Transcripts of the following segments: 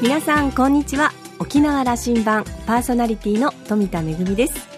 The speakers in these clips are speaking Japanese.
皆さんこんにちは。沖縄羅針盤パーソナリティの富田恵です。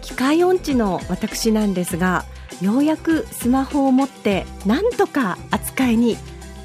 機械音痴の私なんですがようやくスマホを持ってなんとか扱いに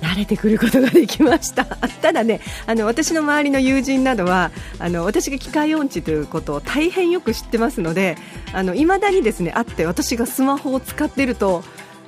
慣れてくることができました。ただねあの私の周りの友人などはあの私が機械音痴ということを大変よく知ってますのでいまだにですね会って私がスマホを使っていると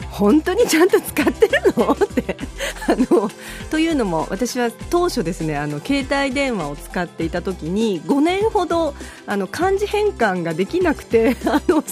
本当にちゃんと使ってるの？って。あのというのも私は当初ですねあの携帯電話を使っていた時に5年ほどあの漢字変換ができなくて あの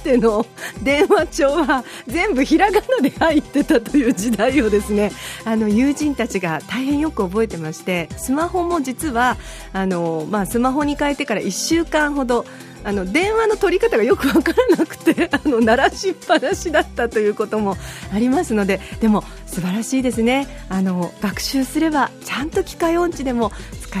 全ての電話帳は全部ひらがなで入ってたという時代をですねあの友人たちが大変よく覚えてましてスマホも実はあの、まあ、スマホに変えてから1週間ほどあの電話の取り方がよく分からなくて あの鳴らしっぱなしだったということもありますのででも素晴らしいですね。あの学習すればちゃんと機械音痴でも使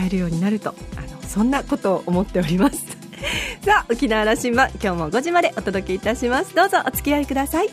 えるようになるとあのそんなことを思っております。さあ沖縄羅針盤今日も5時までお届けいたします。どうぞお付き合いください。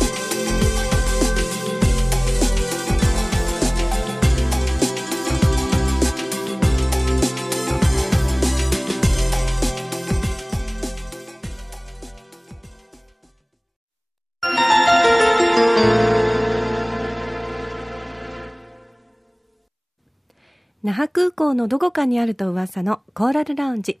港のどこかにあると噂のコーラルラウンジ。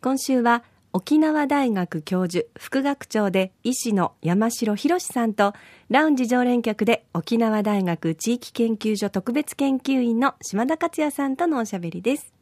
今週は沖縄大学教授副学長で医師の山城博さんとラウンジ常連客で沖縄大学地域研究所特別研究員の島田克也さんとのおしゃべりです。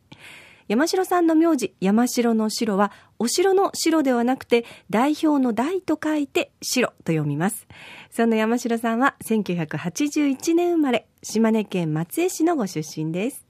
山城さんの名字山城の城はお城の城ではなくて代表の代と書いて城と読みます。そんな山城さんは1981年生まれ島根県松江市のご出身です。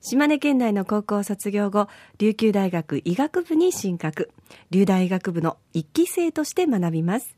島根県内の高校卒業後、琉球大学医学部に進学。琉大医学部の一期生として学びます。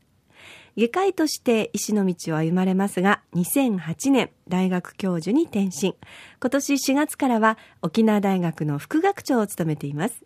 外科医として医師の道を歩まれますが、2008年、大学教授に転身。今年4月からは沖縄大学の副学長を務めています。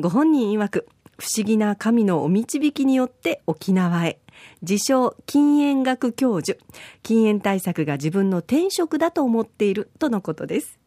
ご本人曰く、不思議な神のお導きによって沖縄へ。自称禁煙学教授。禁煙対策が自分の転職だと思っているとのことです。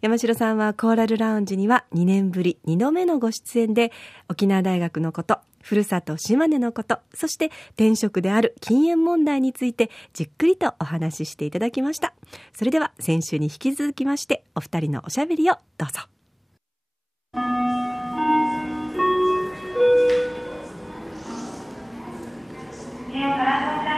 山城さんはコーラルラウンジには2年ぶり2度目のご出演で沖縄大学のこと、ふるさと島根のこと、そして転職である禁煙問題についてじっくりとお話ししていただきました。それでは先週に引き続きましてお二人のおしゃべりをどうぞ。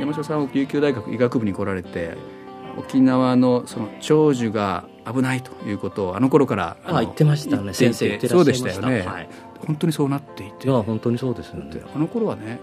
山城さんは琉球大学医学部に来られて沖縄のその長寿が危ないということをあの頃からあ言ってましたね。先生そうでしたよね、はい、本当にそうなっていて。いや本当にそうですよね。あの頃はね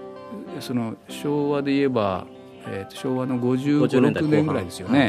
その昭和で言えば、えー、昭和の55、6年ぐらいですよね、は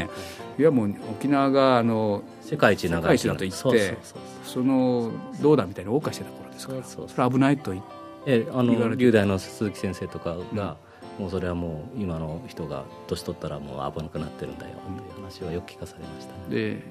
い、いやもう沖縄があの世界一長い世界一だと言ってそのどうだみたいな謳歌してた頃ですから。それ危ないと言ってえあの龍大の鈴木先生とかが、もうそれはもう今の人が年取ったらもう危なくなってるんだよという話はよく聞かされました、ね、で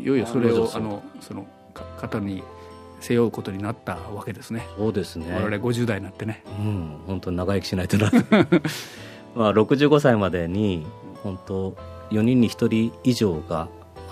いよいよそれをあのその方に背負うことになったわけですね。そうですね。我々50代になってね。うん本当に長生きしないとな まあ65歳までに本当4人に1人以上が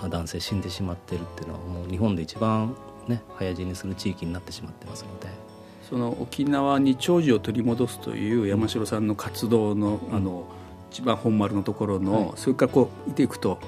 男性死んでしまってるっていうのはもう日本で一番ね早死にする地域になってしまってますのでその沖縄に長寿を取り戻すという山城さんの活動の,、あの一番本丸のところの、はい、それからこう見ていくと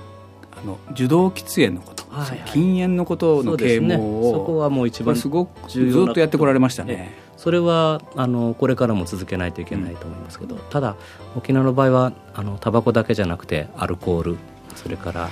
あの受動喫煙のこと、はいはい、禁煙のことの啓蒙をそ、ね,、こはもう一番すごくずっとやってこられましたね。それはあのこれからも続けないといけないと思いますけど、うん、ただ沖縄の場合はあのタバコだけじゃなくてアルコールそれから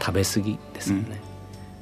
食べ過ぎですよね、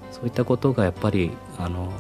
うん、そういったことがやっぱりあの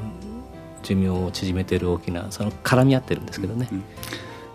寿命を縮めている大きなその絡み合ってるんですけどね、うんうん、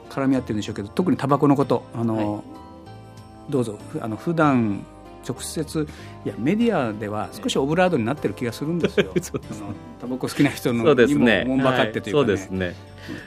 絡み合ってるんでしょうけど特にタバコのことあの、はい、どうぞ。あの普段直接いやメディアでは少しオブラードになってる気がするんですよ。タバコ好きな人のにももんばかってというかね、そうですね。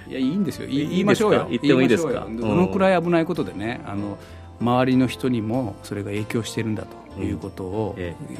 いやいいんですよ。言いましょうよ。言ってもいいですか？どのくらい危ないことでねあの周りの人にもそれが影響しているんだということを、ええ、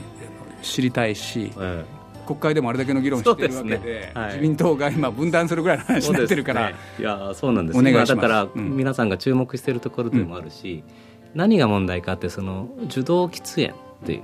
知りたいし、え国会でもあれだけの議論してるわけで、ね。はい、自民党が今分断するぐらいの話になってるから、ね、いやそうなんです。お願いしだから、皆さんが注目しているところでもあるし、うん、何が問題かってその受動喫煙っていう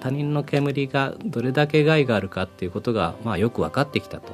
他人の煙がどれだけ害があるかっていうことが、まあ、よく分かってきたと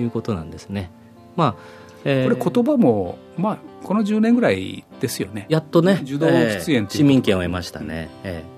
いうことなんですね。まあえー、これ言葉も、まあ、この10年ぐらいですよね。やっとね受動喫煙、えー、市民権を得ましたね、えー、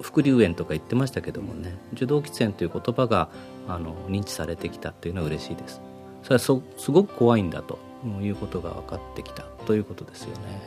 副流煙とか言ってましたけどもね。受動喫煙という言葉があの認知されてきたというのは嬉しいです。それはそすごく怖いんだということが分かってきたということですよね。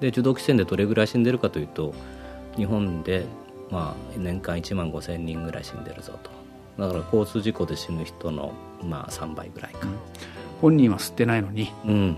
で受動喫煙でどれぐらい死んでるかというと日本でまあ、年間1万5千人ぐらい死んでるぞと。だから交通事故で死ぬ人の、まあ、3倍ぐらいか、うん、本人は吸ってないのに、うん、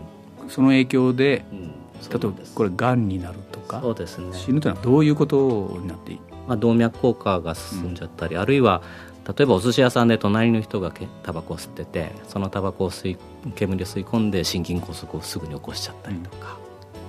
その影響で、うん、例えばこれがんになるとかそうです、ね、死ぬというのはどういうことになっていい、まあ、動脈硬化が進んじゃったり、あるいは例えばお寿司屋さんで隣の人がタバコを吸っててそのタバコを吸い煙を吸い込んで心筋梗塞をすぐに起こしちゃったりとか、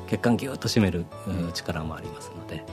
血管ぎゅっと締める力もありますので。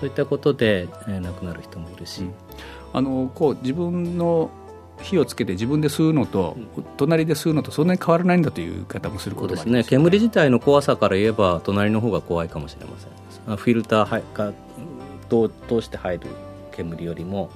そういったことで、えー、亡くなる人もいるし、うん、あのこう自分の火をつけて自分で吸うのと、うん、隣で吸うのとそんなに変わらないんだという方もすることですね。煙自体の怖さから言えば隣の方が怖いかもしれません。フィルターが通して入る煙よりも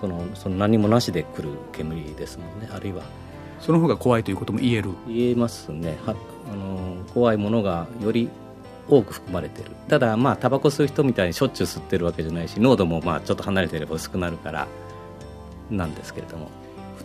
そのその何もなしで来る煙ですもんね。あるいはその方が怖いということも言える。言えますね。はあの怖いものがより多く含まれてる。ただまあタバコ吸う人みたいにしょっちゅう吸ってるわけじゃないし濃度もまあちょっと離れてれば薄くなるからなんですけれども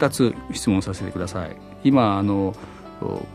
2つ質問させてください。今あの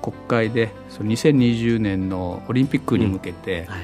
国会でその2020年のオリンピックに向けて、うんはい、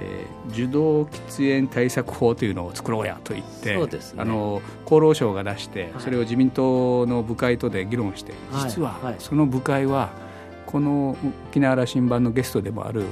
えー、受動喫煙対策法というのを作ろうやと言って、ね、あの厚労省が出して、それを自民党の部会とで議論して、はい、実はその部会はこの沖縄羅針盤のゲストでもある、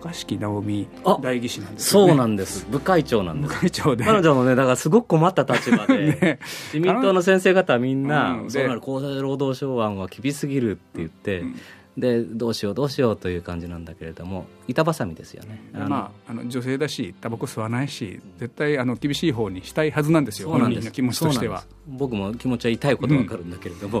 渡嘉敷直美代議士なんです、ね、そうなんです。部会長なんです。部会長で。彼女もねだからすごく困った立場で、ね、自民党の先生方はみんな、うん、そうなる厚生労働省案は厳しすぎるって言って、うんでどうしようどうしようという感じなんだけれども板挟みですよね。まあ、あの女性だしタバコ吸わないし絶対あの厳しい方にしたいはずなんですよ本人の気持ちとしては。僕も気持ちは痛いことわかるんだけれども、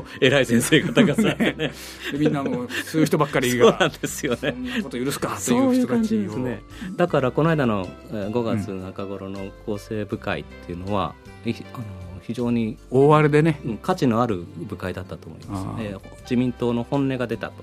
うん、偉い先生方がさ、ね、みんなもう吸う人ばっかりが そうなんですよね。そんなこと許すかという人たちを。ね、だからこの間の5月中頃の厚生部会っていうのは、うん、あの非常に大荒れでね、価値のある部会だったと思います、えー、自民党の本音が出たと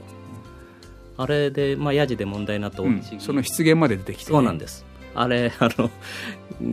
あれで、まあ、ヤジで問題になったうん、その失言まで出てきて、ね、そうなんです。あれ あの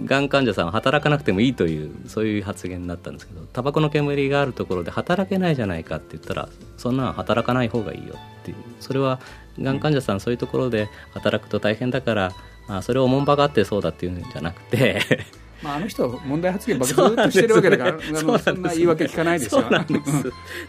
がん患者さんは働かなくてもいいというそういう発言になったんですけどタバコの煙があるところで働けないじゃないかって言ったらそんな働かない方がいいよっていう。それはがん患者さん、そういうところで働くと大変だからあそれをおもんばがってそうだっていうんじゃなくて。まあ、あの人は問題発言ばっかりずっとしてるわけだから、そんな言い訳聞かないです。よ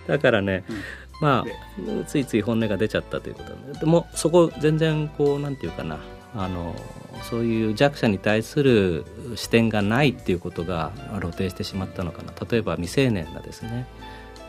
だからね、うんまあ、ついつい本音が出ちゃったということで。でもそこ全然こうなんていうかな。あのそういう弱者に対する視点がないっていうことが露呈してしまったのかな。例えば未成年がですね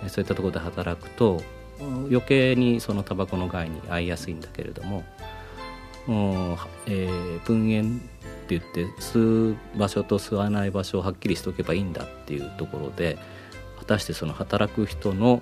そういったところで働くと余計にそのタバコの害に遭いやすいんだけれども、えー、分煙って言って吸う場所と吸わない場所をはっきりしておけばいいんだっていうところで果たしてその働く人の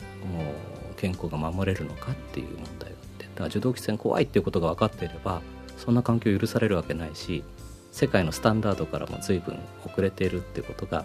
健康が守れるのかっていう問題があってだから受動喫煙怖いっていうことが分かっていればそんな環境を許されるわけないし世界のスタンダードからも随分遅れているっていうことが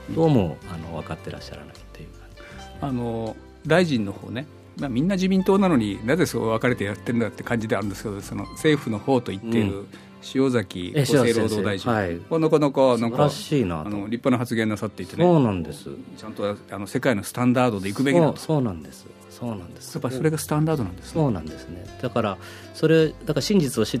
どうもあの分かってらっしゃらないっていう感じです、ね、あの大臣の方ね。まあ、みんな自民党なのになぜそう分かれてやってるんだって感じであるんですけどその政府の方と言っている塩崎厚生労働大臣、はい、このなかなかなんかあの立派な発言なさっていてね。そうなんです。ちゃんとあの世界のスタンダードでいくべきだと。そうなんですそうなんです。やっぱそれがスタンダードなんですね。そうなんですね。だからそれだから真実を知っ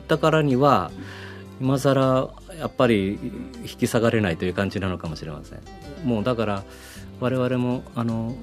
たからには今更やっぱり引き下がれないという感じなのかもしれません。もうだから我々もあの、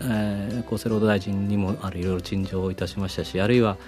えー、厚生労働大臣にもあるいろいろ陳情をいたしましたしあるいは、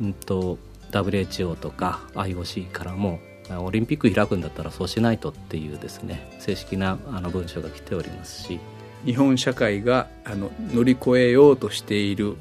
うんと、WHO とか IOC からもオリンピック開くんだったらそうしないとっていうですね正式なあの文書が来ておりますし日本社会があの乗り越えようとしている。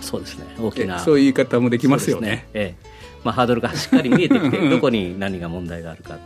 そうですね。大きなそういう言い方もできますよね、ね、ええ。まあ、ハードルがしっかり見えてきてどこに何が問題があるか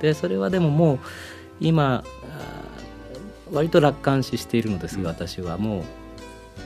でそれはでももう今割と楽観視しているのですが、私はもう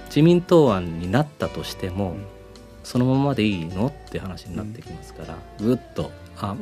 自民党案になったとしても、そのままでいいのって話になってきますから、ぐっとあ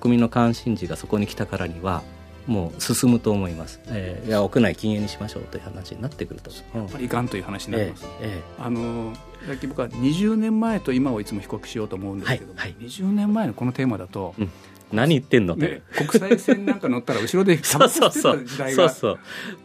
国民の関心事がそこに来たからにはもう進むと思います、えー、いや屋内禁煙にしましょうという話になってくると。やっぱりいかんという話になります、えーえー、あの僕は20年前と今をいつも比較しようと思うんですけども、はいはい、20年前のこのテーマだと、うん。何言ってんの、ね、国際線なんか乗ったら後ろでタバコ吸ってた時代がそうそう。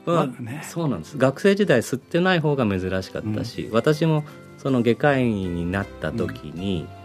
そう、まあね、そうなんです。学生時代吸ってない方が珍しかったし、うん、私もその外科医になった時に、うん、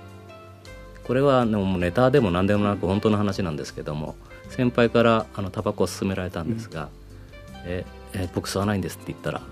これはもうネタでも何でもなく本当の話なんですけども先輩からあのタバコを勧められたんですが「うん、ええ僕吸わないんです」って言ったら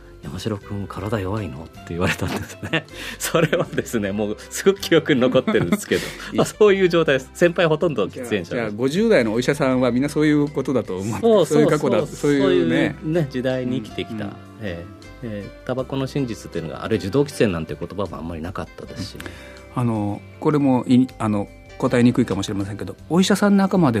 山城君体弱いのって言われたんですね。それはですねもうすごく記憶に残ってるんですけどあそういう状態です。先輩ほとんど喫煙者じゃあ50代のお医者さんはみんなそういうことだと思うそういう過去だそういうねね。時代に生きてきた、うん、えーえー、タバコの真実っていうのがあれ受動喫煙なんていう言葉もあんまりなかったですし、ね、うん、あのこれもいあの答えにくいかもしれませんけどお医者さん仲間で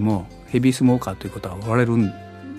もヘビースモーカーということはおられるん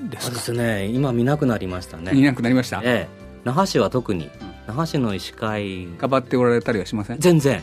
ですか？ですね。今見なくなりましたね。見なくなりました、ええ。那覇市は特に、那覇市の医師会。かばっておられたりはしません？全然。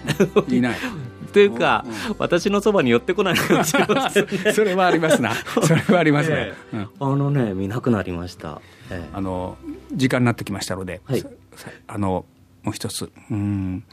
いない。というか、私のそばに寄ってこないかもしれません、ね、それはありますな。それはありますね、えーうん、あのね見なくなりました、えー、あの時間になってきましたので、はい、あのもう一つ。うん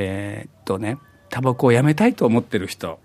えー、っとねタバコをやめたいと思ってる人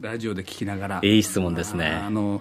ラジオで聞きながらいい質問ですね。あの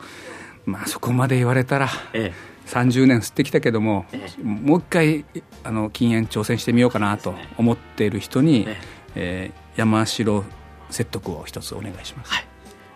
まあそこまで言われたら、ええ。30年吸ってきたけども、ええ、もう一回あの禁煙挑戦してみようかなと思っている人に、ええ。ー、山城説得を一つお願いします、はい、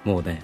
もうね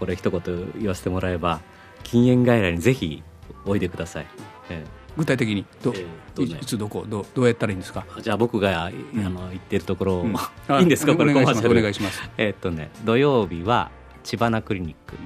これ一言言わせてもらえば禁煙外来にぜひおいでください、ええ、具体的にど、えーね、いつどこどどうやったらいいんですか？じゃあ僕が、うん、あの行ってるところ、うん、いいんですか？これお願いします。えっとね土曜日は千葉なクリニック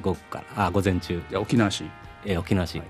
午後からあ午前中。沖縄市。えー、沖縄市、はい、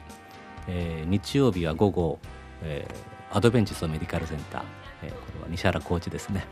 えー、日曜日は午後、えー、アドベンチストメディカルセンター、えー、これは西原コーチですね。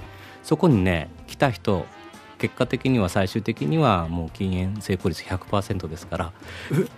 そこにね来た人結果的には最終的にはもう禁煙成功率100%ですから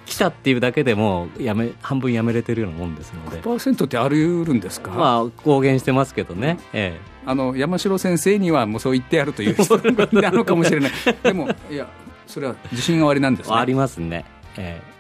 来たっていうだけでもやめ半分やめれてるようなもんですので。100%ってあり得るんですか？まあ公言してますけどね、ええ、あの山城先生にはもうそう言ってやるという人なのかもしれない。でもいやそれは自信がおありなんですね。ありますね、ええ。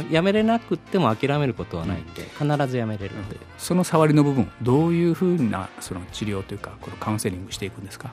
でやめれなくても諦めることはないんで必ずやめれるので、その触りの部分どういうふうなその治療というかこのカウンセリングしていくんですか？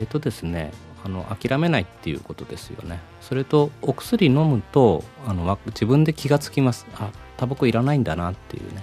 えっとですねあの諦めないっていうことですよね。それとお薬飲むとあの自分で気がつきます。あタバコいらないんだなっていうね、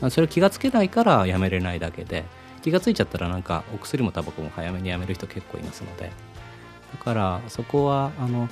うん、それ気がつけないからやめれないだけで。気がついちゃったらなんかお薬もタバコも早めにやめる人結構いますので。だからそこはあの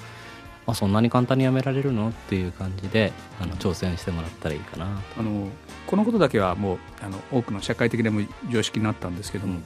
あそんなに簡単にやめられるのっていう感じであの挑戦してもらったらいいかなあのこのことだけはもうあの多くの社会的でも常識になったんですけども、うん、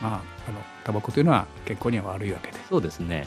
まあ、あのタバコというのは健康には悪いわけで。そうですね。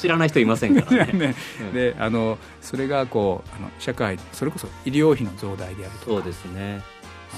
知らない人いませんからね。ね、であのそれがこうあの社会それこそ医療費の増大であるとそうですね。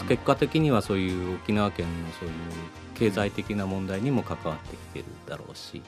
結果的にはそういう沖縄県のそういう経済的な問題にも関わってきてるだろうし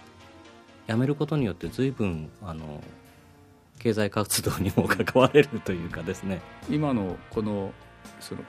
やめることによって随分あの経済活動にも関われるというかですね。今のこのその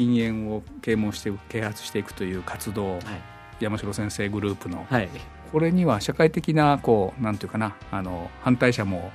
禁煙を啓蒙して啓発していくという活動、はい、山城先生グループの、はい、これには社会的なこうなんていうかなあの反対者も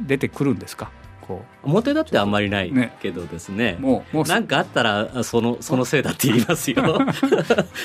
出てくるんですか？こう。表だってあんまりないけどですね、ね、もうもうなんかあったらそのそのせいだって言いますよ。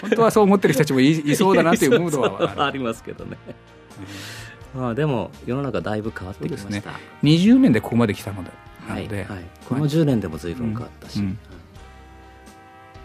本当はそう思ってる人たちもいいそうだなっていうムードはあ りますけどね。まあ、でも世の中だいぶ変わってきました、ね、20年でここまで来たのではいはい、この10年でも随分変わったし、うんうん、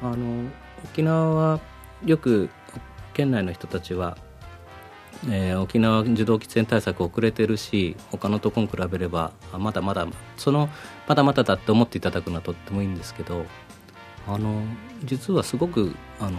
あの沖縄はよく県内の人たちは、えー、沖縄受動喫煙対策遅れてるし他のところに比べればまだまだそのまだまだだって思っていただくのはとってもいいんですけどあの実はすごくあの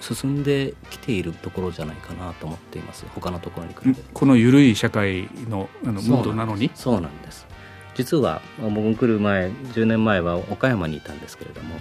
進んできているところじゃないかなと思っています。他のところに比べて。この緩い社会のあのムードなのに？そうなんです。実は僕来る前10年前は岡山にいたんですけれども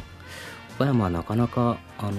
岡山はなかなかあの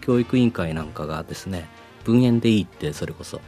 教育委員会なんかがですね分煙でいいってそれこそ、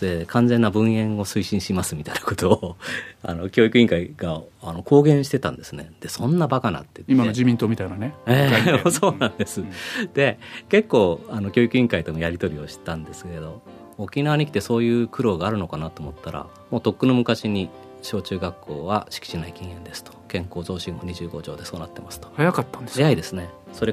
で完全な分煙を推進しますみたいなことを あの教育委員会があの公言してたんですね。でそんなバカなって今の自民党みたいなね、えー、そうなんです、うん、で結構あの教育委員会とのやり取りをしたんですけど沖縄に来てそういう苦労があるのかなと思ったらもうとっくの昔に小中学校は敷地内禁煙ですと健康増進法25条でそうなってますと。早かったんです早いですね。それ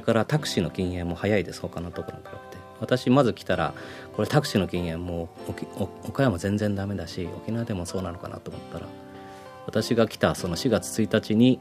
からタクシーの禁煙も早いです。他のところに比べて。私まず来たらこれタクシーの禁煙も岡山全然ダメだし沖縄でもそうなのかなと思ったら私が来たその4月1日に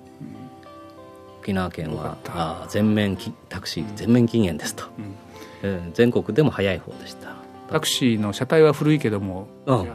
沖縄県はあ全面タクシー全面禁煙ですと、うん、えー、全国でも早い方でした。タクシーの車体は古いけども、うん、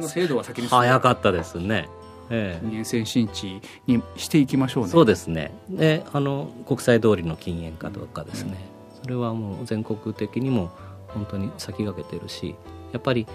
の制度は先に早かったですね。ええ、禁煙先進地にしていきましょうねそうですね。であの国際通りの禁煙かどうかですね、うんそれはもう全国的にも本当に先駆けてるしやっぱり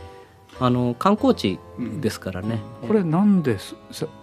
あの観光地ですからね、うん、これなんで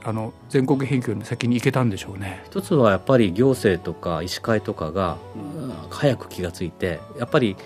あの全国返却に先に行けたんでしょうね。一つはやっぱり行政とか医師会とかが早く気が付いてやっぱり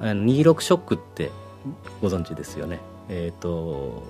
26ショックってご存知ですよね。えっ、ー、と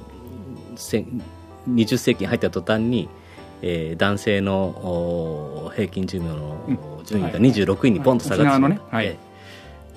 20世紀に入った途端にえー、男性の平均寿命の順位が26位にポンと下がってしまって、はい、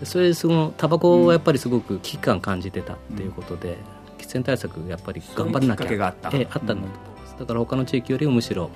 それそのタバコはやっぱりすごく危機感感じてたっていうことで、喫煙対策やっぱり頑張らなきゃあった,、えー、あったんだと思います、だから他の地域よりもむしろ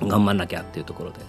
頑張らなきゃっていうところで。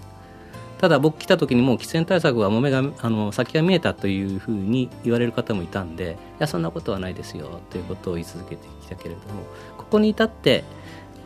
ただ僕来た時にもう喫煙対策はもめがあの先が見えたというふうに言われる方もいたんでいやそんなことはないですよということを言い続けてきたけれどもここに至って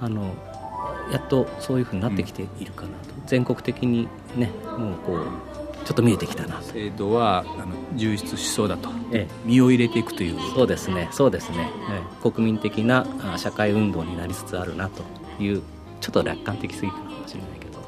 あのやっとそういうふうになってきているかなと、うん、全国的にねもうこうちょっと見えてきたな制度はあの充実しそうだと、ええ、身を入れていくという。そうですね。そうですね、ええ、国民的な社会運動になりつつあるなと。いうちょっと楽観的すぎるかもしれないけど。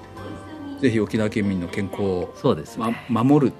ぜひ沖縄県民の健康をそうです、ね、ま、守る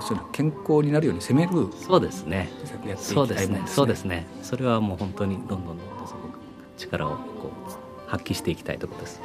その健康になるように攻めるそうですね。そうですね。そうですね。それはもう本当にどんどんどんどんすごく力をこう発揮していきたいところです。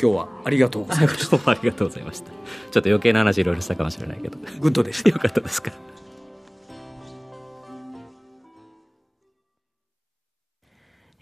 今日はありがとうございました。ありがとうございました。ちょっと余計な話いろいろしたかもしれないけど。グッドでした。よかったですか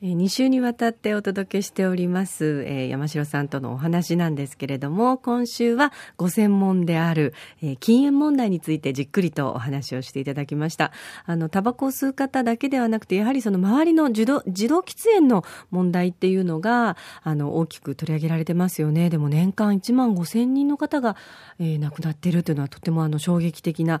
2週にわたってお届けしております、えー、山城さんとのお話なんですけれども、今週はご専門である、えー、禁煙問題についてじっくりとお話をしていただきました。あの、タバコを吸う方だけではなくて、やはりその周りの自動、自動喫煙の問題っていうのが、あの、大きく取り上げられてますよね。でも年間1万5千人の方が、えー、亡くなっているというのはとてもあの、衝撃的な、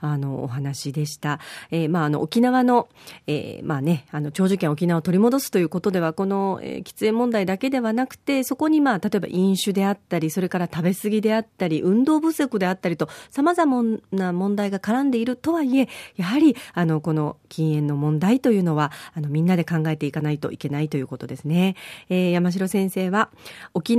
あの、お話でした。えー、まあ、あの、沖縄の、えー、まあね、あの、長寿県沖縄を取り戻すということでは、この、えー、喫煙問題だけではなくて、そこにまあ、例えば飲酒であったり、それから食べ過ぎであったり、運動不足であったりと、様々な問題が絡んでいるとはいえ、やはり、あの、この禁煙の問題というのは、あの、みんなで考えていかないといけないということですね。えー、山城先生は、沖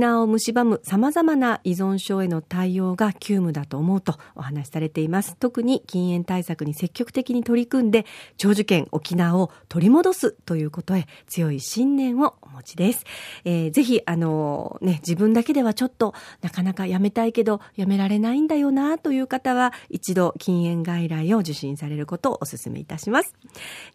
縄を蝕む様々な依存症への対応が急務だと思うとお話しされています。特に禁煙対策に積極的に取り組んで、長寿県沖縄を取り戻すということへ強強い信念をお持ちです。えー、ぜひ、あのね、自分だけではちょっとなかなかやめたいけど、やめられないんだよなという方は、一度禁煙外来を受診されることをお勧めいたします。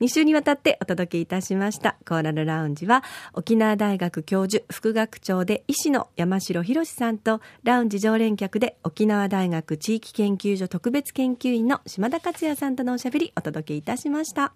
2週にわたってお届けいたしました、コーラルラウンジは、沖縄大学教授、副学長で医師の山城博さんと、ラウンジ常連客で沖縄大学地域研究所特別研究員の島田克也さんとのおしゃべりお届けいたしました。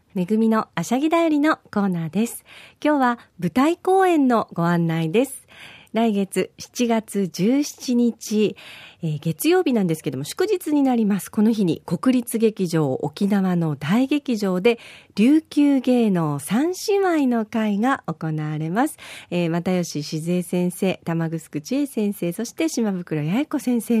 めぐみのあしゃぎだよりのコーナーです。今日は舞台公演のご案内です。来月7月17日、えー、月曜日なんですけども祝日になります。この日に国立劇場沖縄の大劇場で琉球芸能三姉妹の会が行われます。えー、又吉静江先生、玉城千恵先生、そして島袋八重子先生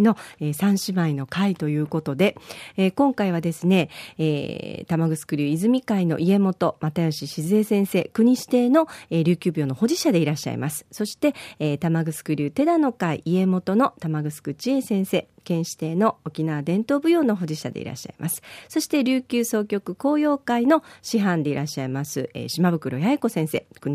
の、えー、三姉妹の会ということで、えー、今回はですね、えー、玉城流泉会の家元、又吉静江先生、国指定の、えー、琉球病の保持者でいらっしゃいます。そして、えー、玉城流寺の会家元の玉城千恵先生、先生県指定の沖縄伝統舞踊の保持者でいらっしゃいます。そして琉球総局紅葉会の師範でいらっしゃいます、えー、島袋八重子先生、国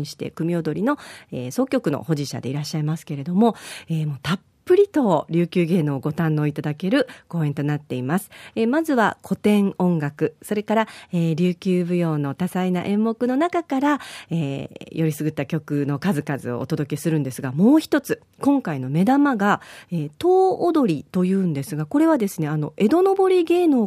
指定組踊りの、えー、総局の保持者でいらっしゃいますけれども、えー、もうたっぷりと琉球芸能をご堪能いただける公演となっています。えー、まずは古典音楽、それから、えー、琉球舞踊の多彩な演目の中から、えー、よりすぐった曲の数々をお届けするんですが、もう一つ、今回の目玉が、えー、東踊りというんですが、これはですね、あの、江戸のぼり芸能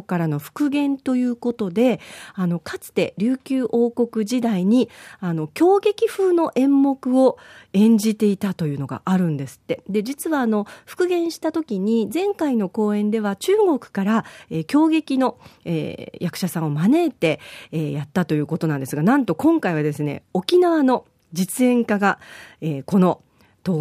からの復元ということで、あの、かつて琉球王国時代に、あの、狂劇風の演目を演じていたというのがあるんですって。で、実はあの、復元した時に、前回の公演では中国から、えー、京劇の、えー、役者さんを招いて、えー、やったということなんですが、なんと今回はですね、沖縄の実演家が、えー、この東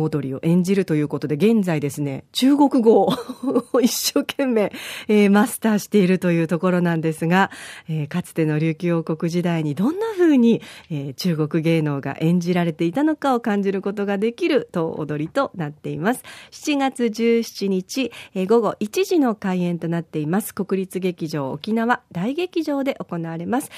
踊りを演じるということで、現在ですね、中国語を一生懸命、えー、マスターしているというところなんですが、えー、かつての琉球王国時代にどんな風に、えー、中国芸能が演じられていたのかを感じることができる東踊りとなっています。7月17日、えー、午後1時の開演となっています。国立劇場沖縄大劇場で行われます。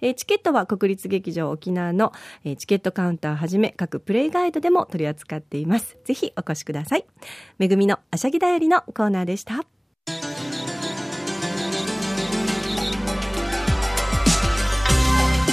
えー、チケットは国立劇場沖縄の、えー、チケットカウンターはじめ各プレイガイドでも取り扱っています。ます。ぜひお越しください。めぐみのあしゃぎだよりのコーナーでした。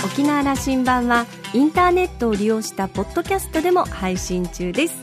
沖縄羅針盤はインターネットを利用したポッドキャストでも配信中です。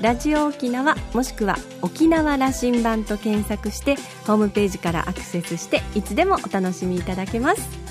ラジオ沖縄もしくは沖縄羅針盤と検索してホームページからアクセスしていつでもお楽しみいただけます。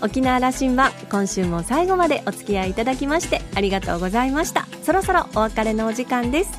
沖縄羅針盤今週も最後までお付き合いいただきましてありがとうございましたそろそろお別れのお時間です。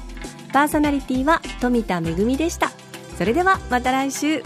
パーソナリティは富田恵でした。それではまた来週。